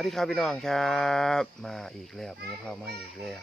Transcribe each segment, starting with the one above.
วัสดีครับพี่น้องครับ มาอีกแล้วมีพ่อมาอีกแล้ว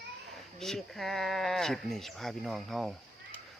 ดีค่ะชิปนี่สิพาพี่น้องเฮา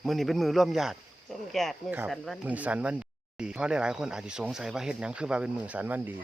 มือนี้เป็นมือร่วมญาติร่วมญาติมือครับสันวันมือสันวันดีเพราะหลายๆคนอาจจะสงสัยว่าเฮ็ดหยังคือว่าเป็นมือสันวันดี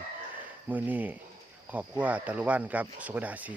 มือนี้ขอบครัวตะลุวันกับโสดาสี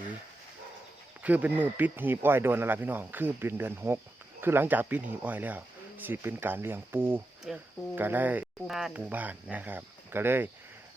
คือเป็นมือปิดหีบอ้อยโดนแล้วล่ะพี่น้อง คือเป็นเดือนหกคือหลังจากปิดหีบอ้อยแล้วสิเป็นการเลี้ยงปูเลี้ยงปูก็ได้ปูบ้านปูบ้านนะครับ ก็เลย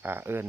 อ่าเอิ้น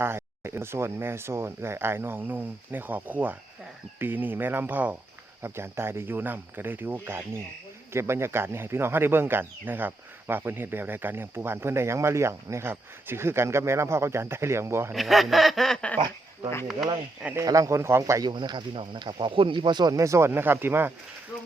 อ้าย เอิ้นโซนแม่โซนเอื้อยอ้ายน้องนุ่งในครอบครัว ค่ะปีนี้แม่ลำเผากับอาจารย์ตายได้อยู่นํก็ได้ถือโอกาสนี้เก็บบรรยากาศนี้ให้พี่น้องเฮาได้เบิ่งกันนะครับว่าเพิ่นเฮ็ดแบบใดการเลี้ยงปูบ้านเพิ่นได้หยังมาเลี้ยงนะครับสิคือกันกับแม่ลำเผากับอาจารย์ตายเลี้ยงบ่นะครับพี่น้องไปตอนนี้กำลัง อะเดินกำลังขนของไปอยู่นะครับพี่น้องนะครับขอบคุณอีพ่อโซนแม่โซนนะครับที่มา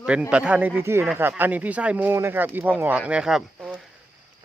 เป็นประธานในพิธีนะครับ อันนี้พี่ชายหมูนะครับอีพ่องอกนะครับ โอ้ย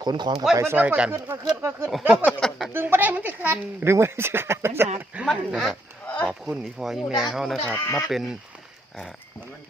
ขนของเข้าโอ้ยไปมันซอยกันขึ้นก็ขึ้นก็ขึ้นเดี๋ยวก็ดึงบ่ได้มันสิขาดดึงไว้ใช่ไหมมันนะนะครับขอบคุณอีพออีแม่เฮานะครับ มาเป็นอ่า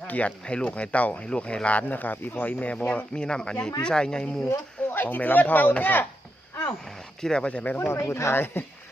เกียรติให้ลูกให้เต้าให้ลูกให้หล้านนะครับ อีพออีแม่บ่มีน้ำอันนี้พี่ชายใหญ่หมู โยของแม่ลำเผานะครับ อ้าวนะครับที่แรกว่าจะแม่ลำเผาเป็นผู้ไทย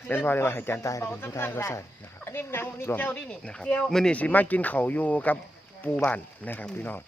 เป็นพ่อได้ว่าให้จานใต้เป็นผู้ไทยก็ใส่นะครับ อันนี้มันยังนี่รวมเจ้าดินี่นะครับมื้อนี้สิมากินข้าวอยู่กับปูบ้านนะครับ พี่น้อง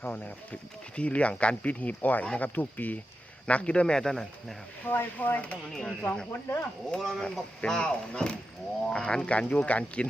เฮานะครับพิธีเลี้ยงการปิดหีบอ้อยนะครับ ทุกปีห นักอยู่เด้วยแม่ตอนนั้นนะครับ พลอยพลอยสองคนเด้อโอ้แล้วมันบอกเป็นเปล่าน้ำหอมอาหารการอยู่การกิน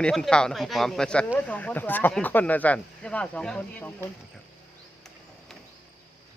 เรียนเปล่าน้ำหอมมาเอสั่นอสองคนตัวสองคนนะสั่นใช่ป่าสองคนสองคน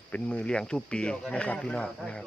เป็นมือเลี้ยงทุกปีนะครับพี่น้องนะครับ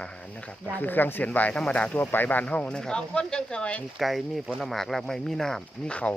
อาหารนะครับก็คือเครื่องเสียนไหวธรรมดาทั่วไปบ้านเฮานะครับ สองคนจังสวยมีไก่มีผลไม้รากไม้มีน้ำมีข้าว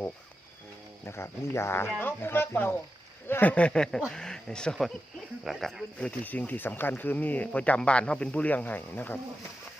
นะครับมียาน้องนะผู้ครับพี่มาเป่าน้อง ในโซนแล้วก็คือที่สิ่งที่สำคัญคือมีประจำบ้านเฮาเป็นผู้เลี้ยงให้นะครับ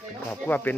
เป็นครอบครัวเป็น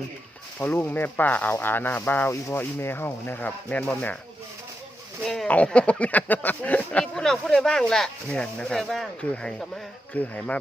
พ่อลุงแม่ป้าเอาอาหน้าบ่าวอีพ่ออีแม่เฮานะครับ แม่นบ่แม่แม่เอามีผู้น้องผู้ใดบ้างล่ะแม่นนะผู้คใดรับ บ้างคือให้ก็มาคือให้มา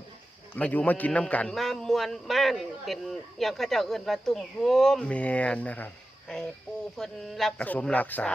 มาอยู่มากินน้ำกันมามวนม่านเป็นอย่างเขาเจ้าเอิ้นว่าตุ่มโฮมแม่นนะครับให้ปูเพิ่นรักรักสมรักษา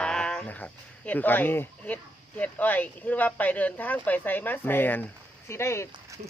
นะครับ เฮ็ดคืออ้กาอรยนี้เฮ็ด เฮ็ดอ้อยคือว่าไปเดินทางไปไสมาไสแมนสิได้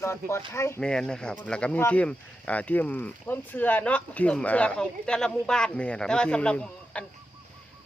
รอดปลอดภัยแมนนะครับ แล้วก็มีทีมอ่าทีม ความเชื่อเนาะทีมความเชื่ออ่าของแต่ละหมู่บ้านแม่นครับแต่ว่ามีทีมสำหรับอัน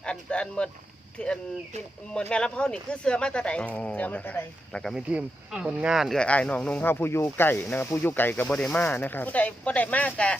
อันอันหมดที่อันที่หมดแม่ลำเผานี่คือเสื้อมาแต่ใดอ๋อเสื้อมานะคแต่รับใดแล้วก็มีทีมคนงานเอื้อยอ้ายน้องนุ่งเฮาผู้อยู่ไก่นะครับผู้อยู่ไก่กับบ่ได้มานะครับ ผู้ใดผู้ใดมากกะ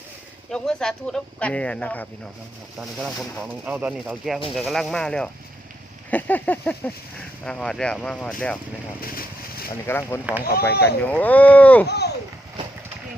ยกมือสาธุแล้วกันแม่นนะครับพี่น้องครับตอนนี้กำลังคนของลงเอาตอนนี้เฒ่าแก่เพิ่นก็กำลังมาแล้ว มาฮอดแล้วมาฮอดแล้วนะครับตอนนี้กำลังขนของเข้าไปกันอยู่ โอ้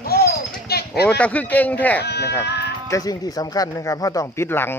โอ้คือเก่งโอ้ตาคือเก่งแท้นะครับแต่สิ่งที่สำคัญนะครับเฮาต้องปิดหลัง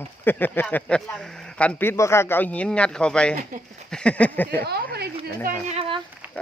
หลังเป็นหลังคันปิดบ่คักก็เอาหินยัดเข้าไปถือโอ้คนไหนถือซอยงาวะเอ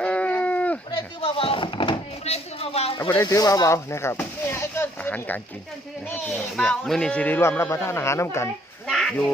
อผู้ใดซื้อเบาๆผู้ใดซื้อเบาๆเอาไปได้ถือเบาๆนะครับนี่ไอ้เกินอาซื้อหารนี่การกินนะครับพี่น้องเนี่ยมื้อนี้สิได้ร่วมรับประทานอาหารน้ำกัน อยู่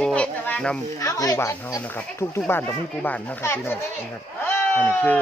นำปูบ้านเฮานะครับ ทุกทุกบ้านต้องมีปูบ้านนะครับ พี่น้องนะครับอันนี้คือ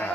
อ่า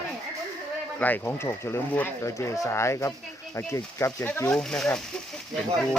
ไร่ของโชคเฉลิมบุตรโดยเจสายครับอาเจกับเจจิ๋วนะครับ เป็นผู้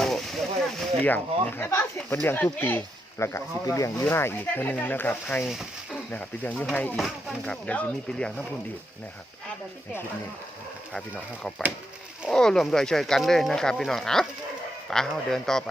เลี้ยงนะครับเป็นเลี้ยงทุกปีแล้วก็สิไปเลี้ยงยู่หน้าอีกเท่านึงนะครับให้นะครับไปเลี้ยงยู่ให้อีกนะครับเดี๋ยวสิมีไปเลี้ยงทั้งพุ่นอีกนะครับในคลิปนี้พาพี่น้องเข้าไป โอ้รวมด้วยช่วยกันเลยนะครับพี่น้องอะป้าเฮาเดินต่อไป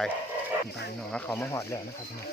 พาพี่น้อเขามาหอดแล้วนะครับพี่น้อง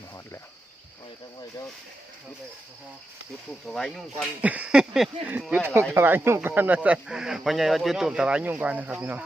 มาหอดแล้วจุดถูกถวายยุ่งก่อนจุดทูบถวายยุ่งก่อนนะจ๊ะพ่อใหญ่ว่าจุดทูบถวายยุ่งก่อนนะครับพี่น้อง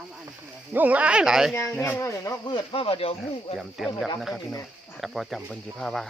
ยุ่งหลายหลายย่างนะครับเนาะเบือดมาบ่เดี๋ยวมู่เตรียมเตรียมยับนะครับพี่น้องแต่พอจำเป็นจีผ้าว่า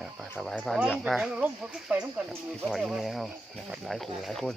นะป้าถวายผ้าเลี้ยงผ้าล้มเขาก็ไปน้ำกันพี่พ่ออีแม่เฮานะครับหลายคู่หลายคน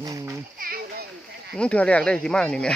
อืม อืมเทื่อแรกได้สิมานี่แม่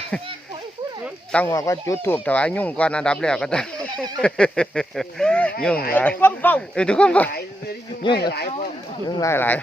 ตั้งว่าว่าจุดทูบถวายยุ่งก่อนอันดับแรกก็จะยุ่งหลายความเบาเอ้ยทุกคนบ่หลายเลยยุ่งหลายพ่อยุ่งหลายหลาย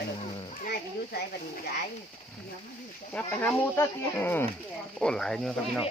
อืมง่ายก็อยู่ใส่บัดนี้ยายอย่าไปหาหมูตะกี้อืมโอ้หลายเนี่ยครับพี่น้อง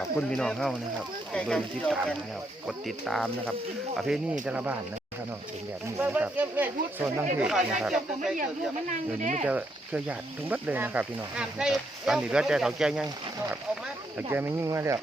ขอบคุณพี่น้องเฮานะครับโดยติดตามนะครับกดติดตามนะครับประเภทนี้แต่ละบ้านนะ ครับเนาะเป็นแบบนี้นะครับเก็บแม่ยุดส่วนทั้งเพจนะครับเดี๋ยวนี้มันจะเครือญาติทั้งหมดเลยนะครับพี่น้องห้ามใส่ตอนนี้เหลือแต่เฒ่าแก่ยังนะครับเอาแก่ไม่ยิ่งมาแล้ว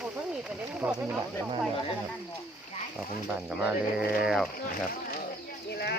พ่อ้ทั้งนี้ไปเดี๋ยวพ่อพยาบาลก็มาแล้วนะครับพ่อพยาบาลก็มาแล้วนะครับนี่ละ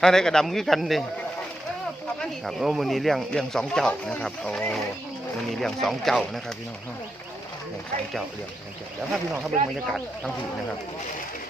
พอันไหนก็ดำคือกันดิ ครับโอ้มือนี้เลี้ยงเลี้ยงสองเจ้านะครับโอ้มือนี้เลี้ยงสองเจ้านะครับพี่น้องเลี้ยงสองเจ้าเลี้ยงสองเจ้าแล้วถ้าพี่น้องครับเบิ่งบรรยากาศทั้งที่นะครับ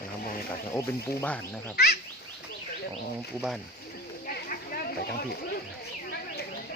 นะครับบรรยากาศโอ้เป็นปูบ้านนะครับอ๋อปูบ้านไปทั้งที่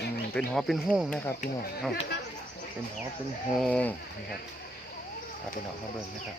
อืมเป็นหอเป็นห้องนะครับพี่น้องเอ้าเป็นหอเป็นห้องนะครับพาพี่น้องมาเบิ่งนะครับ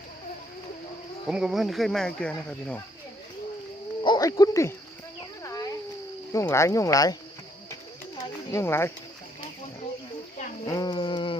ผมกับเพื่อนเคยมาเกลือนะครับพี่น้องโอ้ไอ้คุณติยุ่งหลายยุ่งหลาย ยุ่งหลายอืม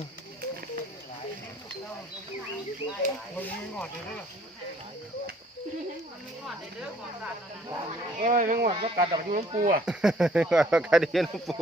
เอ้ยแมงวันก็กัดดอกยูนปูอะคดีนปู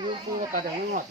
ยูนปูก็กัดดอกแมงวัน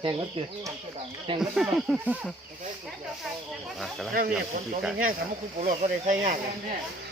แข่งกันเกิดแข่งกันอะกำลังแค่เตรีนี้ยมฝพินธีตกการแห้งทำให้คุณปูรอดก็ได้ใช้ยาก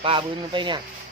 ปลาบืนไปเนี่ยเป็น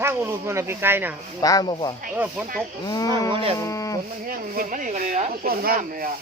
ทางอุลุมันไปไกลน่ะป้าบ่พอเออฝนตกมาหัวเนี่ยฝนมันแห้งขึ้นมานี่กันเลยอะต้นน้ำเลยอะ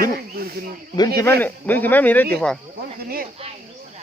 บึ้นบึ้นขึ้นบึนขึ้นมานี่บึนขึ้นมามีได้ติพอมันคืนนี้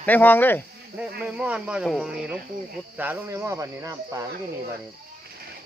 ในห้องเลยไม่ไม่ม่อนบ่จะมองนี่หลวงปู่ขุดสาลงในหม้อบัดนี้น้ำป่ามันอยู่นี่บัดนี้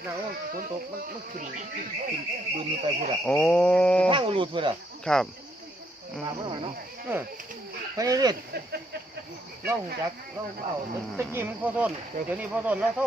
น้ำมันฝนตกมันมันขึ้นขึ้นบึ้นไปพุ่นอะโอ้ ทางอุลุพุ่นอะ ครับอืม เออไปเรื่อย ลองจักลองเอาตะกี้มันพอทนเดี๋ยวนี้พอทนแล้วเท่า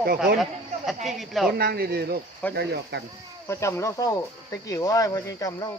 อัดชีวิตแล้วคนนั่งดีๆลูกเขาจะหยอกกันพอจำเราเศร้าตะกี้ว่าพอจะจำเรา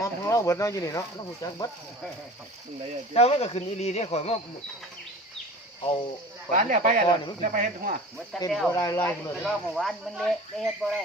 มองของเราเบิดเนาะอยู่นี่เนาะเราหูจักเบิดแต่มันก็ขึ้นอีหลีเนี่ยข่อยมาเอาร้านเนี่ยไปอะก่เดี๋อนยวไปเฮ็ดหัวเป็นบ่ได้ไล่มันเลยรอบเมื่อวานมันเละเละบ่ได้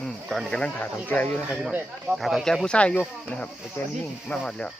อืมตอนนี้กำลังถ่ายเถาแก่อยู่นะครับพี่น้องถ่ายเถาแก่ผู้ชายอยู่นะครับไอ้แก่นี่มาฮอดแล้ว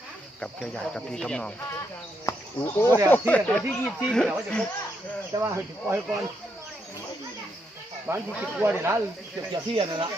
กับแก่ใหญ่กับพี่กับน้องอู้โอ้เดี๋ยวที่เดี๋ยวที่ยี่สิบเดี๋ยวจะพบจะว่าให้ปล่อยก่อนบ้านที่คิดว่าเนี่ยนะเกี่ยวกับที่นั่นละ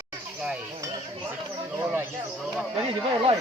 แล้วนี่สิไม่ร้อย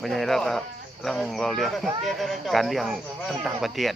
ไม่ใช่แล้วก็ เรื่องเราเรื่องการเลี้ยงต่างๆประเทศ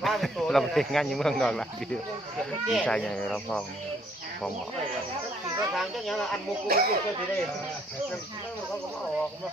เราไปเฮ็ดงานอยู่เมืองนอกหลายปีดีใจใหญ่เราพร้อมพร้อมเหมาะขี่ก็ทางหยังอันมุกกูมุกก็สิได้เขาก็มาออก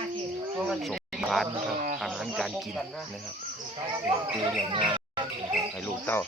าร้านนะครับอาหารการกินนะครับเลี้ยงปูเลี้ยงงานให้ลูกเต้า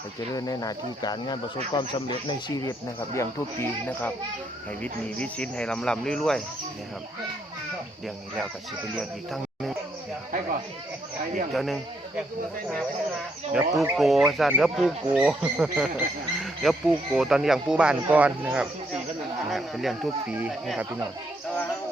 ให้เจริญในหน้าที่การงานประสบความสำเร็จในชีวิตนะครับเลี้ยงทุกปีนะครับให้วิทย์มีวิสินให้ลำลำรวยๆนะครับเลี้ยงนี้แล้วก็สิไปเลี้ยงอีกทั้ง หนึงนะครับให้ก่อนให้อีเลี้ยกงเจ้าหนึงเดี๋ยวปูโกสั่นเดี๋ยวปูโก เดี๋ยวปูโกตอนเลี้ยงปูบ้านก่อนนะครับนะครับเป็นเลี้ยงทุกปีนะครับพี่น้อง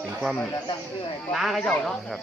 เป็นความน้าเขาเจ้าเนาะนะครับ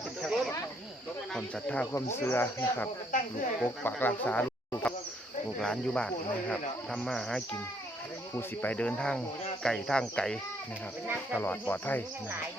ความศรัทธาความเชื่อนะครับลูกปกปักรักษาลูกครับลูกหลานอยู่บ้านนะครับทำมาหากินผู้สิไปเดินทางไก่ทางไก่นะครับ ตลอดปลอดภัยนะครับ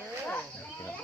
นะ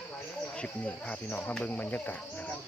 คลิปนี้พาพี่น้องมาเบิ่งบรรยากาศนะครับ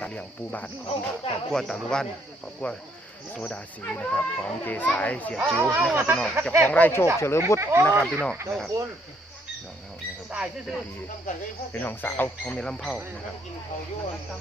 การเลี้ยงปูบานของครอบครัวตาลุวันครอบครัวโซดาสีนะครับของเจสายเสียจิ๋วนะครับพี่น้องเจ้าของไร่โชคเฉลิมวุฒินะครับพี่น้องนะครับน้องเรานะครับเป็นพี่เป็นน้องสาวของเมลำเผานะครับ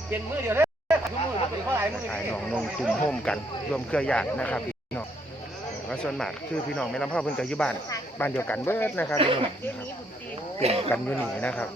เป็นมือเดียวเลยน้อไหนมือขายน้องนงตุ่มโฮมกัน รวมเครือญาตินะครับพี่น้อง ก็ส่วนมากคือพี่น้องแม่ลำพ่อเพิ่นก็อยู่บ้านบ้านเดียวกันเบิดนะครับพี่น้องนะครับเปลี่ยนกันอยู่นี่นะครับ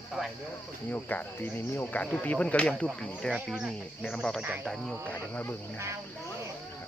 มีโอกาสปีนี้มีโอกาสทุกปีเพิ่นก็เลี้ยงทุกปี แต่ว่าปีนี้แม่ลำพ่อประจันตามีโอกาสได้มาเบิ่งนะครับ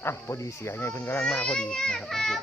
อ้าวพอดีเสียไงเพิ่นกำลังมาพอดีนะครับท่าน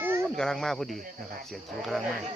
อู้นกำลังมาพอดีนะครับ เสียจิวกำลังมานะ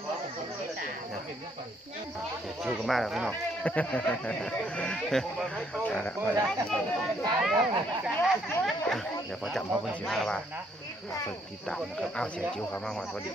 เสียจิวก็มาแล้วพี่น้องเอาละมาแล้วเดี๋ยวพอจับมาเพิ่นสิมาว่าเพิ่นติดตามนะครับอ้าวเสียจิวเขามาหอดพอดี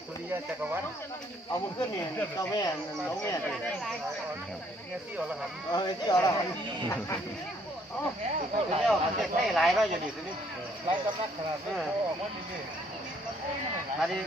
เอามือขึ้นนี่เจ้าแม่น้องแม่ดินะครับเออที่เอาละเดี๋ยวเอาเด็กให้หลายแล้วอย่าดิสินี่หลายสำนักขนาดนี้ มาดิ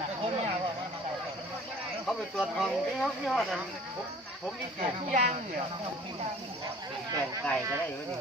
เขาไปตรวจของที่เขาที่ห้อนั้นผมผมมีเศษย่างเนี่ยแต่งไก่ก็ได้อยู่นี่ง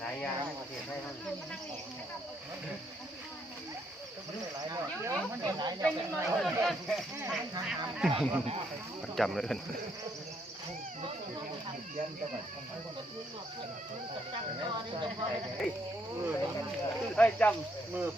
หลายอย่างประเทศไทยมันจำเลยเอินจมื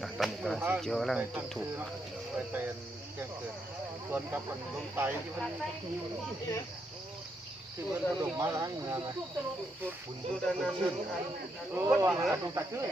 อะตอนนี้ก็สีเจียวกำลังจุดถูกนะครับ ไปเป็นแจ้งเกิดส่วนกับคนลงไตที่มัน ที่มันกระดกมาล้างเงาไงบุญดูด้านนั้นอันำเออว่าตรงตัดชื่อ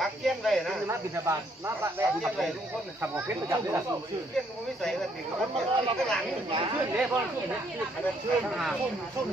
ปักเกี้ยนไว้นะนี่มาบินทบาทมาปะแวะบุญไปลุงพลขับออกเพชรประจำเลยล่ะชื่อเกี้ยนมันไม่ใส่กันนี่มันมันก็หลังนี่หว่าชื่อเด้พ่อชื่อเด้ชื่อทหารซุ่ม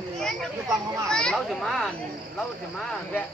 ที่ฟังเขามาเราจะมาเราจะมาแวะ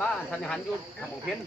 บ้านสันหันอยู่ขับออกเพชร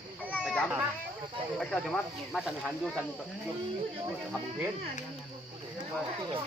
ประจำพระเจ้าจะมามาสันหันอยู่สันอยู่ขับออกเพชร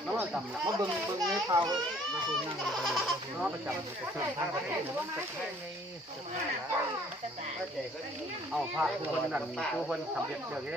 น้องจำมาเบิ่งเบิ่งให้ข่าวน้องประจำเอาพระผู้คนนั่นผู้คนสำเร็จเดี๋ยวนี้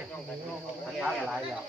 สัญญาอะไรอะ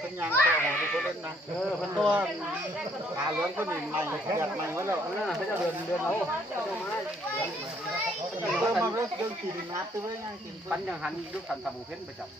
เป็นยางแค่ของคนเล่นนะเออเป็นตัวขาเหลืองคนนี้ใหม่อยากใหม่ไว้แล้วนั่นน่ะเขาจะเดินเดินเอาเพิ่มมาเรื่องเรื่องกินนัดตัวไว้ง่ายกินปันยังหันยุคสันทำของเพชรประจำ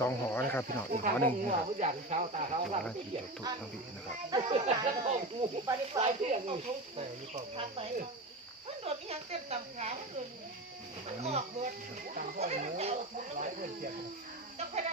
สองหอนะครับพี่น้องอีกหอหนึ่งนะครับทุกอย่างเช้าตาเขาเดี๋ยวกำลังสีจุดถูกนะพี่นะครับสายที่ยงนี่ทางไปมันโดดอีหยังเต้นตำขามันโดด นี้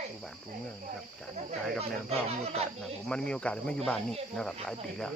ผู้บ้านผู้เมืองนะครับการกายกับแม่ลำพ่อมีโอกาสนะผมมันมีโอกาสได้มาอยู่บ้านนี่นะครับหลายปีแล้ว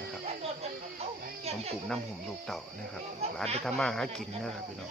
นะครับผมปลูกน้ำหุ่มลูกเต่านะครับร้านไปทำมาหากินนะครับพี่น้อง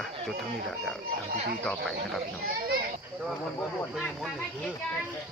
อะจุดทั้งนี้แหละจะทำพิธีต่อไปนะครับพี่น้อง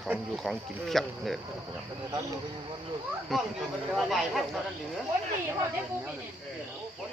ของอยู่ของกินเพียบเลยพี่น้อง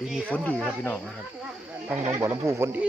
ปีนี้ฝนดีครับพี่น้องนะครับทั้งหน้องบ่อลำพูฝนดี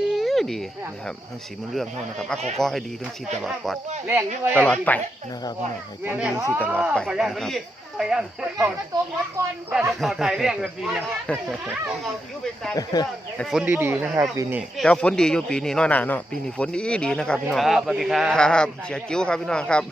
ดีนะครับทั้งสีมันเรื่องเท่านะครับอะขอขอให้ดีทั้งสีตลอดปลอดแรงนี่ตลอดไปนะครับพี่น้องให้ผลดีสิตลอดไปนะครับ ไปยังต่อตัวหมดก่อนได้จะต่อใจเรื่องแบบนี้เนี่ยให้ฝนดีๆนะครับปีนี้แต่ว่าฝนดีอยู่ปีนี้น้อยหนาเนาะปีนี้ฝนดีดีๆนะครับพี่น้องครับสวัสดีครับ ครับเสียจิ้วครับพี่น้องครับ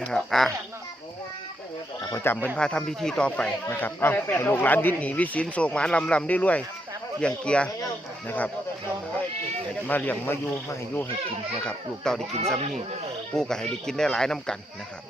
นะครับอะอ่พอจำเป็นพาทำพิธีต่อไปนะครับเอ้าให้ลูกหลานวิทย์หนีวิสินโศกหมานลำลำได้รวย เลี้ยงเกียนะครับมาเลี้ยงมาอยู่มาให้อยู่ให้กินนะครับ ลูกเต่าได้กินซ้ำนี่ปู่ก็ให้ได้กินได้หลายน้ำกันนะครับ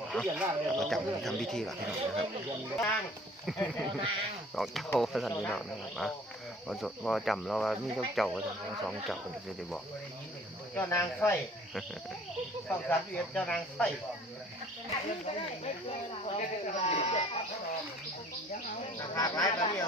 เอาจำเป็นทำพิธีก่อนพี่น้องนะครับสองเจ้าพระสันพี่น้องนะครับอะพอจพอจำเราว่ามีเจ้าเจ้าสันสองเจ้าคนจะได้บอกเจ้านางไฟสองสามเดือนเจ้านางไฟ หากร้ายก็เดียว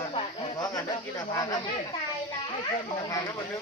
ขอกันเด้อกินอาหาน้ำกินอาหารน้ำมันนึง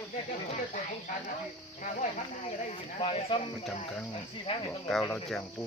ประจำครั้งบอกกล่าวเราแจงปู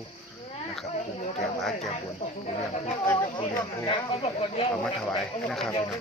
นะครับปูแก่บ้าแก่บนปูเลี้ยงปูกินปูเลี้ยงปูเอามาถวายนะครับพี่น้อง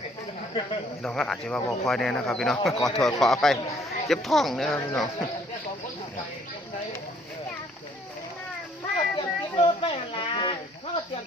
พี่น้องก็อาจจะว่าบอกคอยแน่นะครับพี่น้องขอโทษขอไปเจ็บท้องนะครับพี่น้อง เขาก็เตรียมปิดรถไว้หั่นล่ะ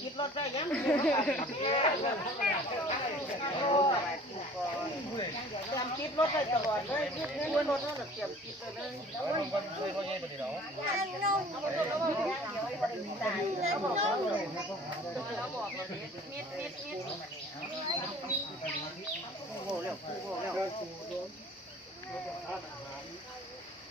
คิดรถได้ยังเตรียมคิดรถได้ตลอดเลยปิดเงินรถเขาก็เตรียมคิดเลย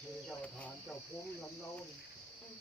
คือเจ้าฐานเจ้าภูมิลำเนา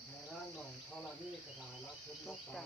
แม่ร่างหน่อยเท่า นี้กระดาษรักคุณรักษา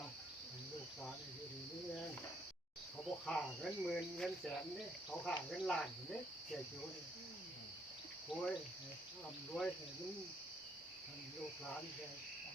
ลูกสาวอยู่ดีนี่เองเขาบอกข่าเงินหมื่นเงินแสนเนี่ยเขาข่าเงินล้านเนี่ยเสียจิ๋วนี่โอ้ยทำด้วยแต่นุ่งทำลูกหลานแก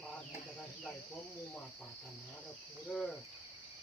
บ้านจะได้ได้ความมุ่งมาปรารถนาแล้วผู้เด้อ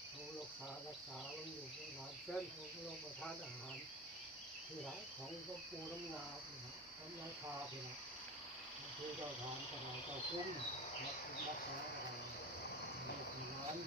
เขารักษารักษาลงอยู่ลูกหลานเส้นเขาลงมาทานอาหารที่หลังของหลวงปู่น้ำนาพี่นะน้ำนาคาพี่นะ คือเจ้าทานกระดาเจ้าคุ้มรักคุณรักษากระดาษในที่ร้าน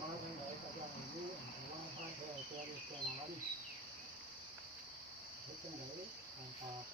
มาทางไหนก็จะรู้ว่าพาแท้ตัวนี้ตัวร้านเฮ็ดจังไหนทางปาก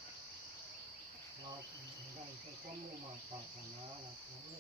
ปาได้เป็นความมุ่งมั่นปรารถนาหลักของอื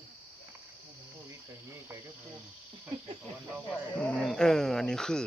มเออ อันนี้คือ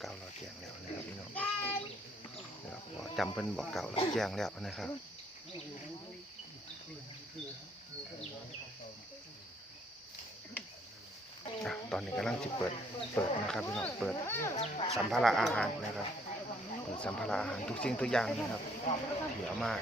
เก่าเราแจ้งแล้วนะครับพี่น้อง นะครับจำเป็นบอกเก่าเราแจ้งแล้วนะครับ อะตอนนี้กำลังจะเปิดเปิดนะครับพี่น้องเปิดสัมภาระอาหารนะครับเปิดสัมภาระอาหารทุกสิ่งทุกอย่างนะครับเดี๋ยวเอามา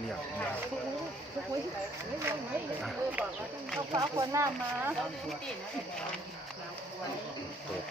เรียกนะครับเขาฟ้าคนหน้ามาเปิด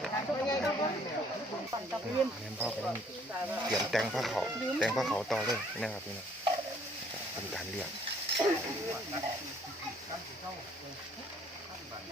ตะพิมเน้นพ่อไปนี่เตรียมแต่งผ้าเขาวแต่งผ้าเขาวต่อเลยนะครับพี่น้องเป็นการเรียก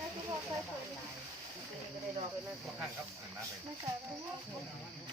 อา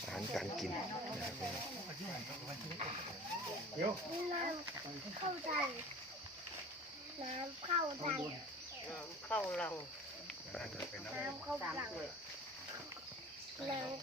หารการกินนะครับพี่น้ำเข้าใจน้ำเข้าดังน้ำเข้าลังน้ำเข้ากลาง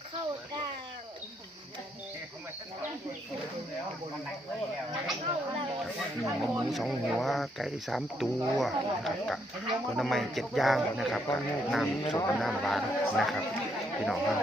เข้าลัง หมูสองหัวไก่สามตัวนะครับกับผลไม้เจ็ดย่างนะครับกับน้ำสดน้ำหวานนะครับพี่น้องครับ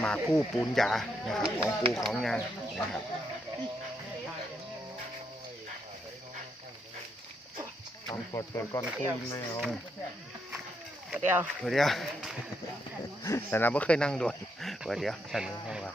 หมากคู่ปูนยานะครับของปูของงานนะครับต้องกดเปิดก่อนคุยแมว เดียวเดี๋ยวแต่เราไม่เคยนั่งด่วนว่าเดี๋ยวฉันเพราะว่า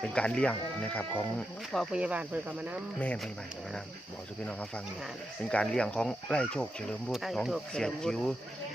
เป็นการเลี้ยงนะครับของพอพยาบาลเพิ่นก็มานำแม่พยาบาลนะครับบอกสุพี่น้องเขาฟังอยู่เป็นการเลี้ยงของไร่โชคเฉลิมบุตรไร่ของโชคเฉเสีลิยมบุตร จิ๋ว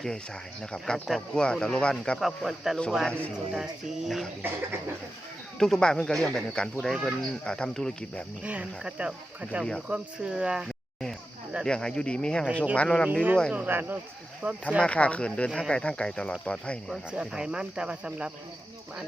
เจสายนะครับกับครอบครัวตะลุวันกับ ครอบครัวตะลุวันโซโซดาดาสีสีนะครับพี่น้องเขานะครับทุกๆบ้านเพิ่นก็เลี้ยงแบบเดียวกันผู้ใดเพิ่นเอ่อทำธุรกิจแบบนี้แม่นนะครับ เขาเจ้าเขาเจ้ามีความเชื่อ เลี้ยงให้อยู่ดีมีแห้งให้โชคหมันเราลำรวยๆนะครับทำมาค้าเขินเดินทางไกลทางไกลตลอดปลอดภัยนี่ความนะครับเชื่อพี่ไผน้องมันแต่ว่าสำหรับอัน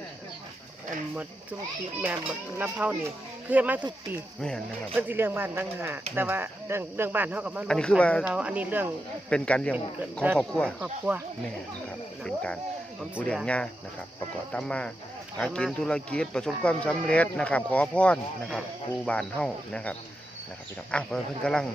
อันหมดทุกปีแม่หมดน้ำเผานี่คือมาทุกปีแม่นนะครับเพิ่นสิเรื่องบ้านต่างหากแต่ว่าเรื่องเรื่องบ้านเฮาก็มารวมอันนี้คือว่ากัเราอันนี้เรื่องเป็นการเลี้ยงของครอบครัวครอบครัวแม่นะครับเป็นการผู้เลี้ยงย่านะครับ ประกอบตามมาหากินธุรกิจประสบความสำเร็จนะครับ ขอพรนะครับปูบานเฮานะครับ นะครับพี่น้องอะเพิ่นเพิ่นกำลัง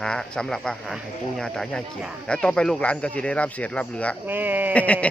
หาสำหรับอาหารให้ปู่ย่าตายายกิน แล้วต่อไปลูกหลานก็สิได้รับเศษรับเหลือ แม่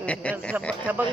นถ้าถ้าเบิ่ง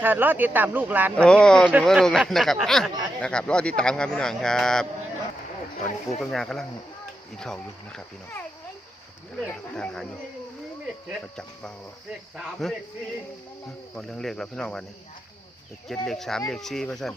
ถ้ารอติดตามลูกหลานโอ้หรือว่าลูกหลานนะครับอะนะครับรอติดตามครับพี่น้องครับ ตอนนี้ปู่กับย่ากำลังอีกข้าวอยู่นะครับพี่น้องทานอาหารอยู่ประจับเบาเลขสามเลขสี่ก่อนเรื่องเลขแล้วพี่น้องวันนี้เลขเจ็ดเลขสามเลขสี่เพื่อน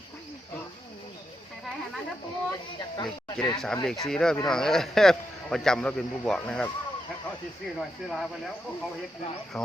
เลขเจ็ดเลขสามเลขสี่เด้อพี่น้องเอ้ยประจำเราเป็นผู้บอกนะครับถ้าเขาสิซื้อหน่อยซื้อลาไปแล้วพวกเขาเฮ็ดอยู่เนาะเอา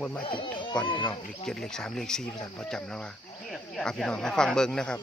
บนมาจุดก่อนพี่น้องเลขเจ็ดเลขสามเลขสี่เพื่อนประจำแล้วว่าเอะพี่น้องมาฟังเบิ้งนะครับ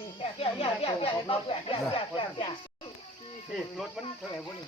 นี่รถมันเท่าไหร่บ่นี่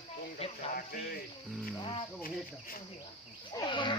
อืม ก็บ่เฮ็ดน่ะเลข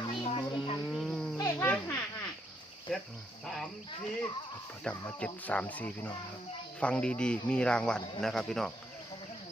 อืมว่าหาหา จ็ดสามสี่ประจำมาเจ็ดสามสี่พี่น้องครับ ฟังดีๆ มีรางวัลนะครับ พี่น้อง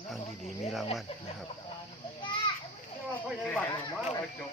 ฟังดีๆ มีรางวัลนะครับเขาใหญ่บ้านออกมาเอาจบ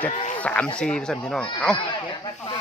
เจ็ดสามสี่พี่น้อง เอา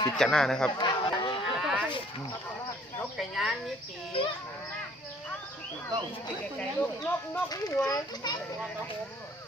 พิจารณานะครับ นกนกนกที่หัว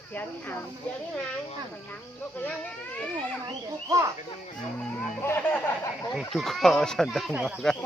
เสียงหางเสียงหางนกกระย่างไม่ตีทุกข้อทุกข้อฉันต้องบอกกัน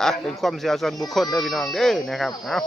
อะเป็นความเสียส่วนบุคคลเด้อพี่น้องเด้อนะครับเอา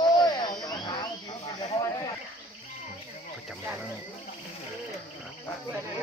ประจำกำลัง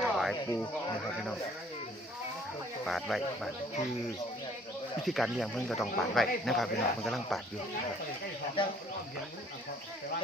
ถวายปูนะครับพี่น้องปาดไว้ปาดคือ วิธีการเลี้ยงเพิ่นก็ต้องปาดไว้นะครับพี่น้องมันกำลังปาดอยู่นะครับ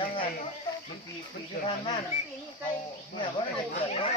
ยังไงมันปีมันปีผ่านมาน่ะเนี่ยบ่ได้เกิดเนาะ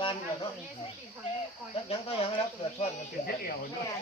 บ้านเนาะแล้วยังยังแล้วเกิดช่วงมันเป็นเฮ็ดเดียวเนาะ อะ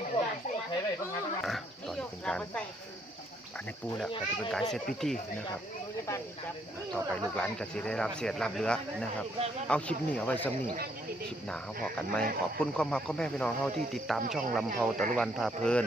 ตอนนี้เป็นการ อันให้ปูแล้วก็จะเป็นการเสร็จพิธีนะครับ ต่อไปลูกหลานก็จะได้รับเสียดรับเหลือนะครับ เอาคลิปนี้เอาไว้ซ้ำนี่คลิปหนาเขาพอกันไหมขอบคุณความรักความแม่พี่น้องเขาที่ติดตามช่องลำเพาตะลุวันพาเพลิน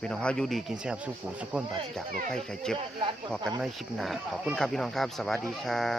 พี่น้องเขาอยู่ดีกินแซ่บสู้ขู่สุขคนปราศจากโรคภัยไข้เจ็บพอกันไหมคลิปหนาขอบคุณครับพี่น้องครับ สวัสดีครั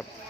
บ